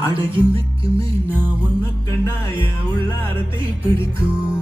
அட இன்னைக்குமே நான் உன்ன கண்டாய உள்ளாரத்தை பிடிக்கும்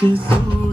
Jesus.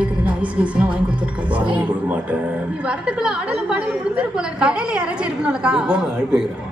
கேக்குதுன்னு ஐஸ் கீஸ்லாம் வாங்கி கொடுத்துருக்காங்க வாங்கி கொடுக்க மாட்டேன். நீ வரதுக்குள்ள ஆடல பாடல முடிஞ்சிரு போல கடையில யாராச்சும் இருக்கணும்லக்கா? அழுப்பு வைக்கிறேன்?